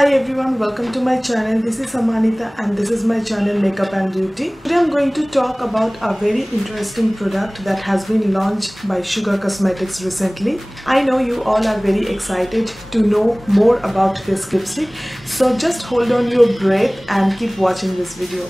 Hi everyone, welcome to my channel. This is Samannita and this is my channel Makeup and Beauty. Today I'm going to talk about a very interesting product that has been launched by Sugar Cosmetics recently. I know you all are very excited to know more about this lipstick. So just hold on your breath and keep watching this video.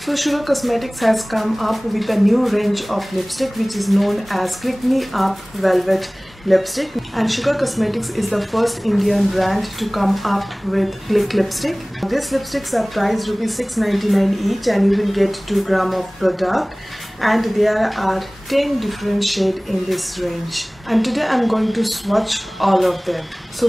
So Sugar Cosmetics has come up with a new range of lipstick which is known as Click Me Up Velvet lipstick and Sugar Cosmetics is the first Indian brand to come up with Click lipstick. These lipsticks are priced rupees 6.99 each and you will get 2 gram of product and there are 10 different shade in this range and today I'm going to swatch all of them. So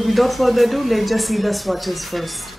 without further ado let's just see the swatches first.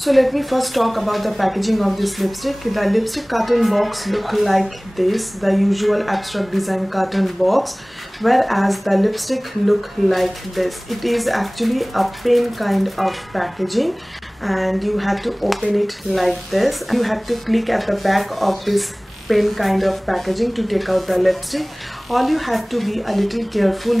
So let me first talk about the packaging of this lipstick. The lipstick carton box look like this, the usual abstract design carton box, whereas the lipstick look like this. It is actually a pin kind of packaging and you have to open it like this. You have to click at the back of this pen kind of packaging to take out the lipstick. All you have to be a little careful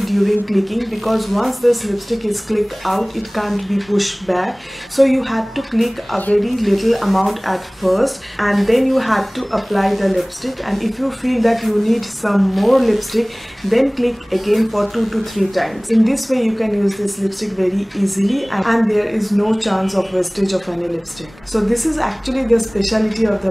during clicking because once this lipstick is clicked out it can't be pushed back. So you have to click a very little amount at first and then you have to apply the lipstick. And if you feel that you need some more lipstick then click again for two to three times. In this way you can use this lipstick very easily and, there is no chance of wastage of any lipstick. So this is actually the specialty of the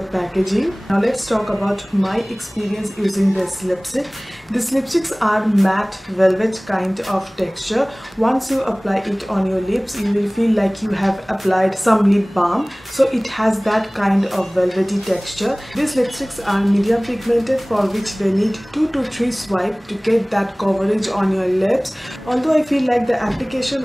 packaging. Now let's talk about my experience using this lipstick these lipsticks are matte velvet kind of texture. Once you apply it on your lips, you will feel like you have applied some lip balm. So it has that kind of velvety texture. These lipsticks are medium pigmented for which they need 2 to 3 swipe to get that coverage on your lips. Although I feel like the application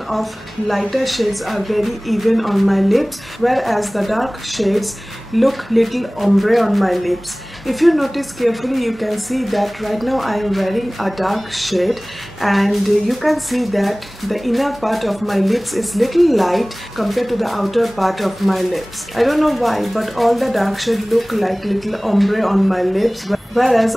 of lighter shades are very even on my lips whereas the dark shades look little ombre on my lips. If you notice carefully, you can see that right now I am wearing a dark shade and you can see that the inner part of my lips is little light compared to the outer part of my lips. I don't know why, but all the dark shade look like little ombre on my lips whereas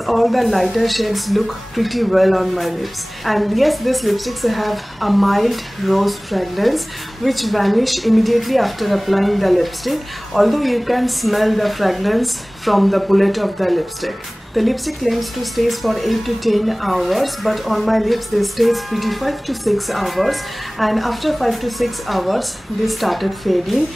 all the lighter shades look pretty well on my lips. And yes, these lipsticks have a mild rose fragrance which vanish immediately after applying the lipstick, although you can smell the fragrance from the bullet of the lipstick. The lipstick claims to stay for 8 to 10 hours but on my lips they stays pretty 5 to 6 hours and after 5 to 6 hours they started fading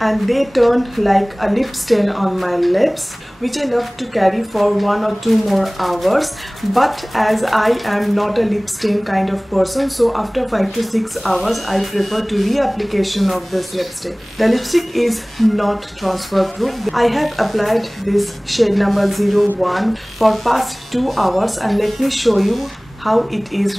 and they turn like a lip stain on my lips which I love to carry for one or two more hours but as I am not a lip stain kind of person so after 5 to 6 hours I prefer to reapplication of this lipstick. The lipstick is not transfer proof. I have applied this shade number 01 for past 2 hours and let me show you how it is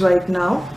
right now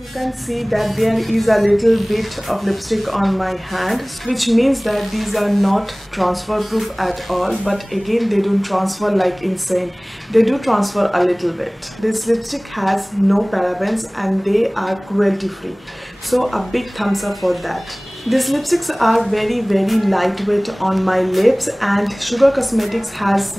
you can see that there is a little bit of lipstick on my hand which means that these are not transfer proof at all but again they don't transfer like insane. They do transfer a little bit. This lipstick has no parabens and they are cruelty free so a big thumbs up for that these lipsticks are very very lightweight on my lips and Sugar Cosmetics has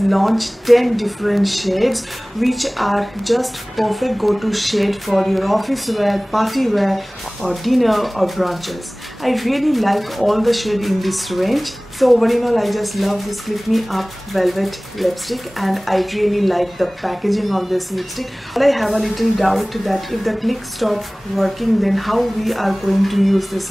launched 10 different shades which are just perfect go-to shade for your office wear, party wear or dinner or brunches. I really like all the shade in this range. So all in all I just love this Click Me Up Velvet lipstick and I really like the packaging of this lipstick. But I have a little doubt that if the click stop working then how we are going to use this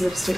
lipstick.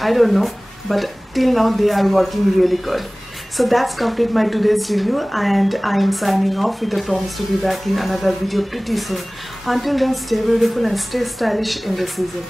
I don't know but till now they are working really good. So that's complete my today's review and I am signing off with a promise to be back in another video pretty soon. Until then stay beautiful and stay stylish in the season.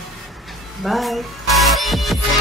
Bye.